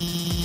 Mm-hmm.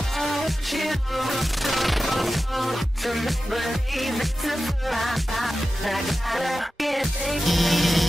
want you to make believe it's a. I gotta get it.